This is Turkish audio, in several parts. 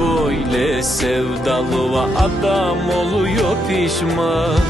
böyle sevdalıva adam oluyor pişman.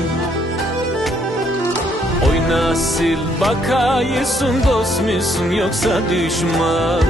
Oy nasıl bakayısın dost musun yoksa düşman?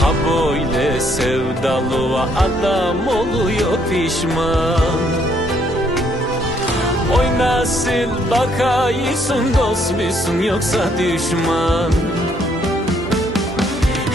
Ha böyle sevdalıva adam oluyor pişman. Oy nasıl bakayısın dost musun yoksa düşman?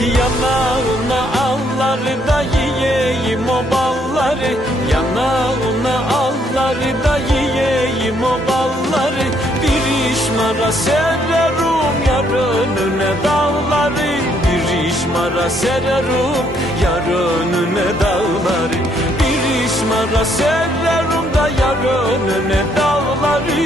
Yanağına alları da yiyeyim o balları Yanağına alları da yiyeyim o balları. Bir işmara sererim yar önüne dağları Bir işmara sererim yar önüne dağları Bir işmara sererim da yar önüne dağları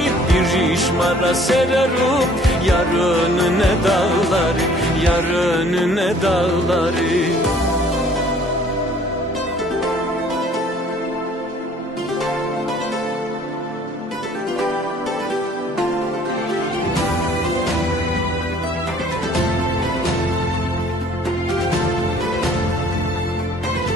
Bir işmara sererim yar önüne dağları Yar önüne dağları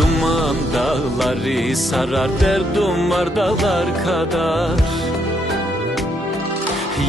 Duman dağları sarar derdim var dağlar kadar.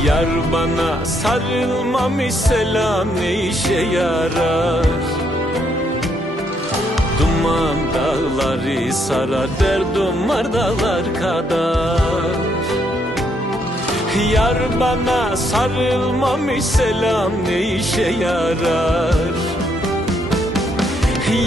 Yar bana sarılmamış selam ne işe yarar? Duman dağları sarar derdim var dağlar kadar. Yar bana sarılmamış selam ne işe yarar?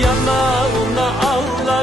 Yanağına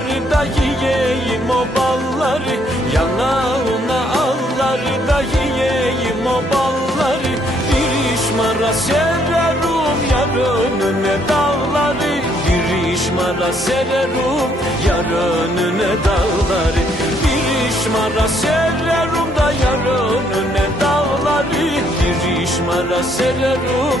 alları da yiyeyim o balları Yanağına alları da yiyeyim o balları. Bir işmara sererim yar önüne dağları. Bir işmara sererim yar önüne dağları. Bir işmara sererim da yar önüne dağları. Bir işmara sererim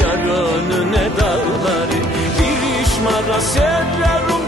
yar önüne dağları. Bir işmara sererim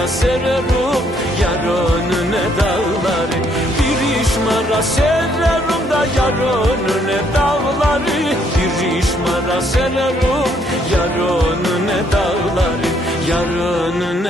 işmara sererim yar önüne dağları. Bir işmara sererim da yar önüne dağları. Bir işmara sererim yar önüne dağları. Yar önüne